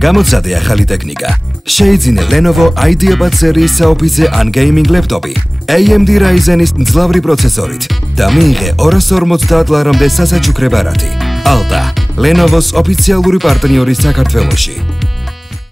გამოცადე ახალი ტექნიკა. შეიძინე Lenovo IdeaPad სერიის საოფისე ან gaming ლეპტოპი AMD Ryzen-ის მძლავრი პროცესორით და მიიღე 250 ლარამდე სასაჩუქრება რათი. Alta, Lenovo-s ოფიციალური პარტნიორი საქართველოში.